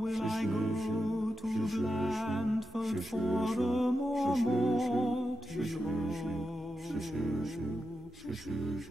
Will I go to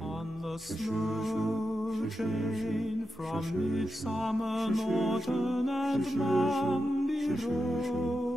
On the slow train from Midsummer, Norton and Mumby Road.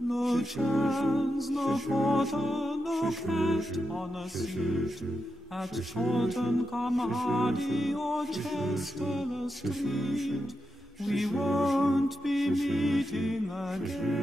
No chance, no porter, no cat on a seat at Taunton, come Hardy or Chester Street. We won't be meeting again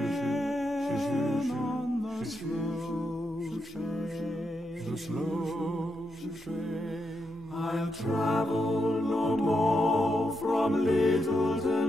on the slow train. The slow train. I'll travel no more from Littleton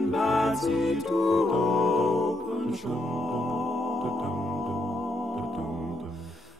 Batsy to Openshaw.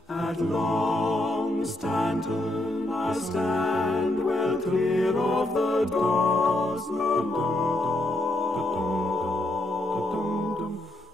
At Long Stanton I stand well clear of the doors no more.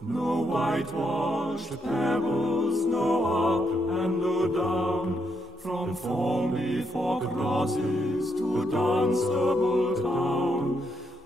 No whitewashed pebbles, no up and no down, from Formby for crosses to Dunstable town.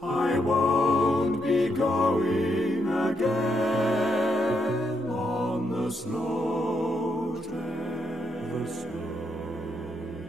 I won't be going again on the slow train. The slow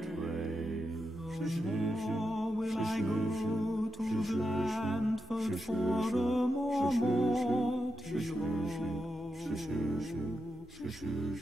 train. More will I go to Blandford for a more morty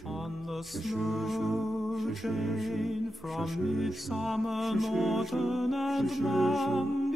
On the slow train from Midsummer, Norton and Road.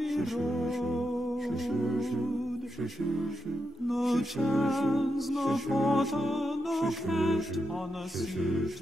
No chance, no porter, no cat on a seat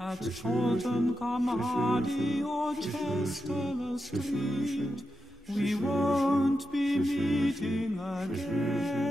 at Taunton, Hardy or Chester Street. We won't be meeting again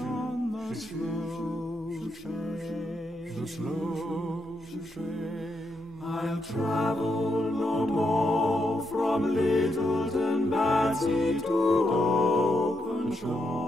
on the slow train. The slow train. I'll travel no more from Littleton Batsy to Openshaw.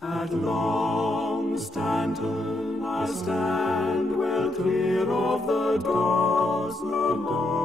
At Long Stanton I stand well clear of the doors no more.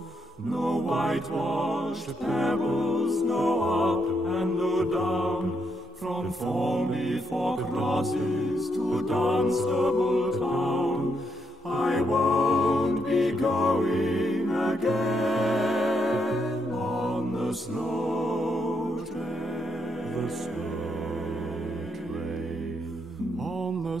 No whitewashed pebbles, no up and no down, from Formby for crosses to Dunstable town. I won't be going again on the slow train. The slow train. On the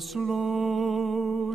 slow